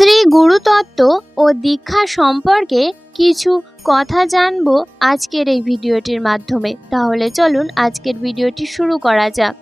শ্রী গুরুতত্ত্ব ও দীক্ষা সম্পর্কে কিছু কথা জানব আজকের এই ভিডিওটির মাধ্যমে। তাহলে চলুন আজকের ভিডিওটি শুরু করা যাক।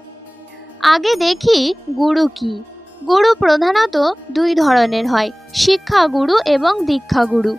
আগে দেখি গুরু কি। গুরু প্রধানত দুই ধরনের হয়, শিক্ষাগুরু এবং দীক্ষাগুরু।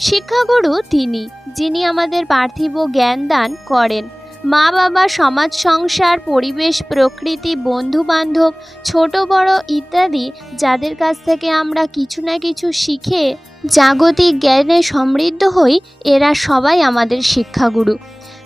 শিক্ষাগুরু তিনি, যিনি আমাদের পার্থিব জ্ঞান দান করেন। মা বাবা, সমাজ, সংসার, পরিবেশ, প্রকৃতি বন্ধু বান্ধব ছোট, বড় ইত্যাদি যাদের কাছ থেকে আমরা কিছু না কিছু শিখে জাগতিক জ্ঞানে সমৃদ্ধ হই, এরা সবাই আমাদের শিক্ষাগুরু।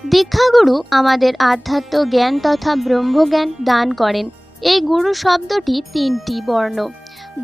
দীক্ষাগুরু আমাদের আধ্যাত্ম জ্ঞান তথা ব্রহ্মজ্ঞান দান করেন। এই গুরু শব্দটি তিনটি বর্ণ,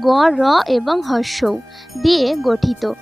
গ, র এবং হস্যৌ দিয়ে গঠিত।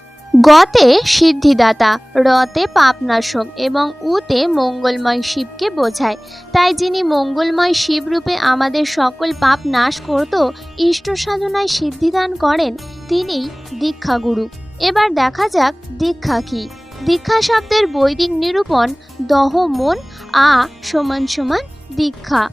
গতে সিদ্ধিদাতা, রতে পাপনাশক এবং উতে মঙ্গলময় শিবকে বোঝায়। তাই যিনি মঙ্গলময় শিবরূপে আমাদের সকল পাপ নাশ করত, ইষ্ট সাধনায় সিদ্ধিদান করেন, তিনিই দীক্ষাগুরু। এবার দেখা যাক দীক্ষা কি। দীক্ষা শব্দের বৈদিক নিরূপণ দহ মন, আ সমান সমান দীক্ষা।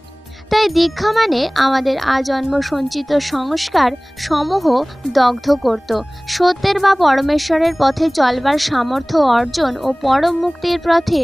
তাই দীক্ষা মানে আমাদের আজন্ম সঞ্চিত সংস্কার সমূহ দগ্ধ করত। সত্যের বা পরমেশ্বরের পথে চলবার সামর্থ্য অর্জন ও পরম মুক্তির পথে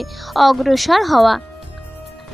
অগ্রসর হওয়া।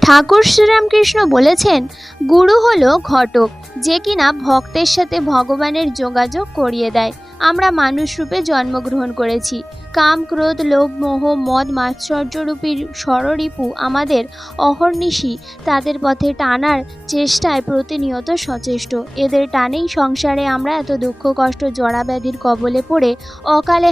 ঠাকুর শ্রীরামকৃষ্ণ বলেছেন, গুরু হলো ঘটক, যে কিনা ভক্তের সাথে ভগবানের যোগাযোগ করিয়ে দেয়। আমরা মানুষ রূপে জন্মগ্রহণ করেছি। কাম, ক্রোধ, লোভ, মোহ, মদ, মাৎসর্যরূপী ষড়রিপু আমাদের অহর্নিশি। তাদের পথে টানার চেষ্টায় প্রতিনিয়ত সচেষ্ট। এদের টানেই সংসারে আমরা এত দুঃখ, কষ্ট জড়া ব্যাধির কবলে পড়ে অকালে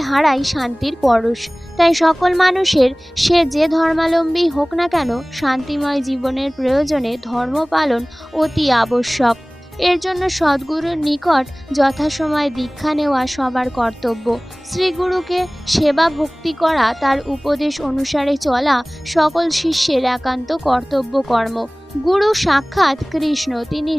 হারাই শান্তির পরশ। তাই সকল মানুষের সে যে ধর্মাবলম্বী হোক না কেন, শান্তিময় জীবনের প্রয়োজনে ধর্ম পালন অতি আবশ্যক। এর জন্য সদ্গুরুর নিকট যথাসময়ে দীক্ষা নেওয়া সবার কর্তব্য। শ্রীগুরুকে সেবা ভক্তি করা, তার উপদেশ অনুসারে চলা সকল শিষ্যের একান্ত কর্তব্য কর্ম। গুরু সাক্ষাৎ কৃষ্ণ, তিনি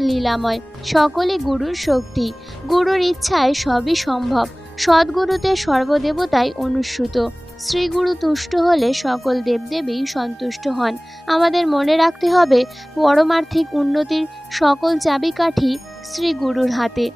লীলাময় সকলে গুরুর শক্তি। গুরুর ইচ্ছায় সবই সম্ভব। সদ্গুরুতে সর্বদেবতাই অনুসৃত। শ্রীগুরু তুষ্ট হলে সকল দেবদেবী সন্তুষ্ট হন। আমাদের মনে রাখতে হবে, পরমার্থিক উন্নতির সকল চাবিকাঠি শ্রী গুরুর হাতে।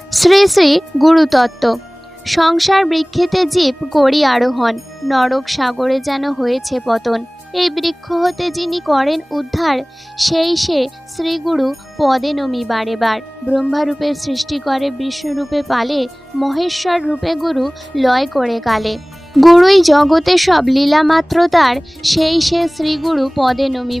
শ্রী শ্রী গুরুতত্ত্ব। সংসার বৃক্ষেতে জীব করি আরোহণ, নরক সাগরে যেন হয়েছে পতন। এই বৃক্ষ হতে যিনি করেন উদ্ধার, সেই সে শ্রীগুরু পদে নমি বারে বার। ব্রহ্মারূপে সৃষ্টি করে, বিষ্ণুরূপে পালে, মহেশ্বর রূপে গুরু লয় করে কালে। গুরুই জগতে সব লীলা মাত্র তার, সেই সে শ্রীগুরু পদে নমি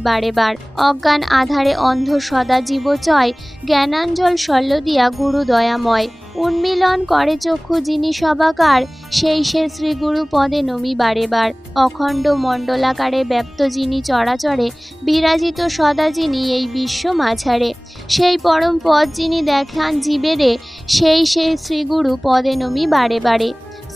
বারে বার। অজ্ঞান আধারে অন্ধ সদা জীব চয় জ্ঞানাঞ্জল শল্য দিয়া গুরু দয়াময়। উন্মিলন করে চক্ষু যিনি সবাকার, সেই সে শ্রীগুরু পদে নমি বারে বার অখণ্ড মণ্ডলাকারে ব্যপ্ত যিনি চরাচরে, বিরাজিত সদা যিনি এই বিশ্ব মাঝারে। সেই পরম পদ যিনি দেখান জীবেরে, সেই সে শ্রীগুরু পদে নমি বারে বারে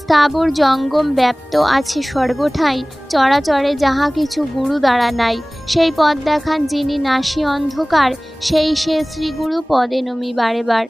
স্থাবর জঙ্গম ব্যাপ্ত আছে সর্বঠাই চরাচরে যাহা কিছু গুরু দ্বারা নাই। সেই পদ দেখান যিনি নাসি অন্ধকার, সেই সে শ্রীগুরু পদে নমি বারে বার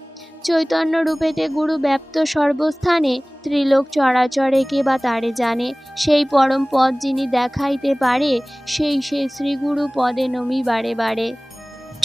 চৈতন্য রূপেতে গুরু ব্যপ্ত সর্বস্থানে ত্রিলোক চরাচরে কে বা তারে জানে? সেই পরম পদ যিনি দেখাইতে পারে, সেই সে শ্রীগুরু পদে নমি বারে বারে।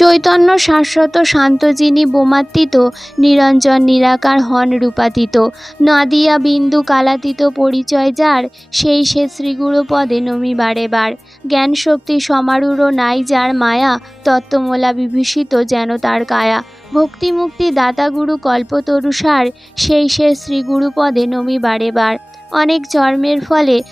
চৈতন্য শাশ্বত শান্ত যিনি বোমাত্মিত নিরঞ্জন নিরাকার হন রূপাতীত। নদিয়া বিন্দু কালাতীত পরিচয় যার, সেই সে শ্রীগুরু পদে নমি বারে বার। জ্ঞান শক্তি সমারূঢ় নাই যার মায়া, তত্ত্বমূলা বিভূষিত যেন তার কায়া। ভক্তি মুক্তি দাতা গুরু কল্পতরুষার সেই সে শ্রীগুরু পদে নমি বারে বার। অনেক জন্মের ফলে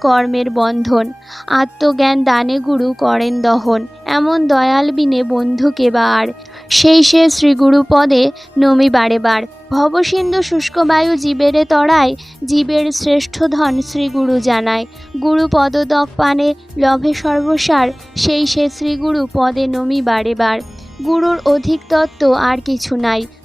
কর্মের বন্ধন। আত্মজ্ঞান দানে গুরু করেন দহন। এমন দয়াল বিনে বন্ধুকে বার? সেই সে শ্রীগুরু পদে নমি বারে বার। ভবসিন্ধু শুষ্ক বায়ু জীবেরে তড়ায় জীবের শ্রেষ্ঠ ধন শ্রীগুরু জানায়। গুরু পদদক পানে লভে সর্বসার, সেই সে শ্রীগুরু পদে নমি বারে বার। গুরুর অধিক তত্ত্ব আর কিছু নাই।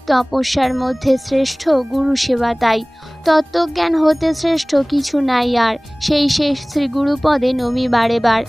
তপস্যার মধ্যে শ্রেষ্ঠ গুরু সেবা তাই। তত্ত্বজ্ঞান হতে শ্রেষ্ঠ কিছু নাই আর, সেই শেষ শ্রীগুরু পদে নমি বারে বার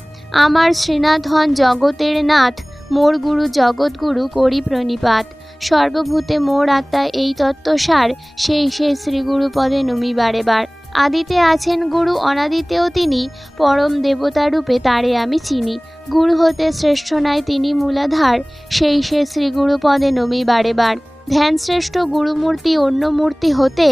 আমার শ্রীনাথ হন জগতের নাথ, মোর গুরু জগৎগুরু করি প্রণিপাত। সর্বভূতে মোর আত্মা এই তত্ত্বসার, সেই সেই শ্রীগুরু পদে নমি বারে বার আদিতে আছেন গুরু, অনাদিতেও তিনি, পরম দেবতা রূপে তারে আমি চিনি। গুরু হতে শ্রেষ্ঠ নাই তিনি মূলাধার, সেই সে শ্রীগুরু পদে নমি বারে বার ধ্যানশ্রেষ্ঠ গুরুমূর্তি অন্য মূর্তি হতে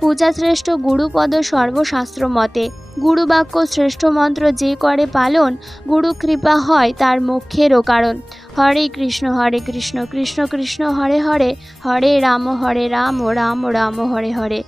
পূজা শ্রেষ্ঠ গুরুপদ সর্বশাস্ত্র মতে। গুরুবাক্য শ্রেষ্ঠ মন্ত্র যে করে পালন গুরু কৃপা হয় তার মুখ্যেরও কারণ। হরে কৃষ্ণ হরে কৃষ্ণ কৃষ্ণ কৃষ্ণ, হরে হরে হরে রাম হরে রাম রাম রাম হরে হরে।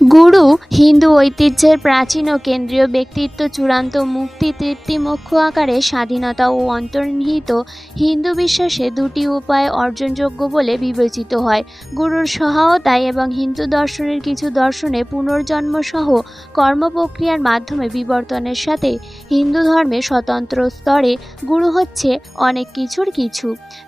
গুরু, হিন্দু ঐতিহ্যের প্রাচীন ও কেন্দ্রীয় ব্যক্তিত্ব চূড়ান্ত মুক্তি তৃপ্তি মোক্ষ আকারে স্বাধীনতা ও অন্তর্নিহিত হিন্দু বিশ্বাসে দুটি উপায় অর্জনযোগ্য বলে বিবেচিত হয়। গুরুর সহায়তায় এবং হিন্দু দর্শনের কিছু দর্শনে পুনর্জন্ম সহ কর্মপ্রক্রিয়ার মাধ্যমে বিবর্তনের সাথে হিন্দু ধর্মে স্বতন্ত্র স্তরে গুরু হচ্ছে অনেক কিছুর কিছু।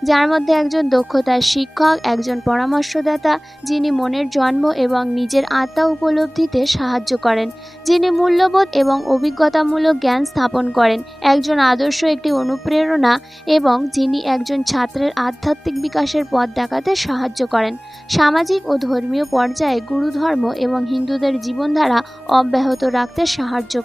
যার মধ্যে একজন দক্ষতার শিক্ষক, একজন পরামর্শদাতা, যিনি মনের জন্ম এবং নিজের আত্মা উপলব্ধিতে সাহায্য করেন, যিনি মূল্যবোধ এবং অভিজ্ঞতামূলক জ্ঞান স্থাপন করেন। একজন আদর্শ একটি অনুপ্রেরণা এবং যিনি একজন ছাত্রের আধ্যাত্মিক বিকাশের পথ দেখাতে সাহায্য করেন। সামাজিক ও ধর্মীয় পর্যায়ে গুরু ধর্ম এবং হিন্দুদের জীবনধারা অব্যাহত রাখতে সাহায্য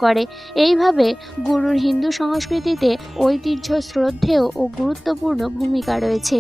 করে। এইভাবে গুরুর হিন্দু সংস্কৃতিতে ঐতিহ্য, শ্রদ্ধেয় ও গুরুত্বপূর্ণ ভূমিকা রয়েছে।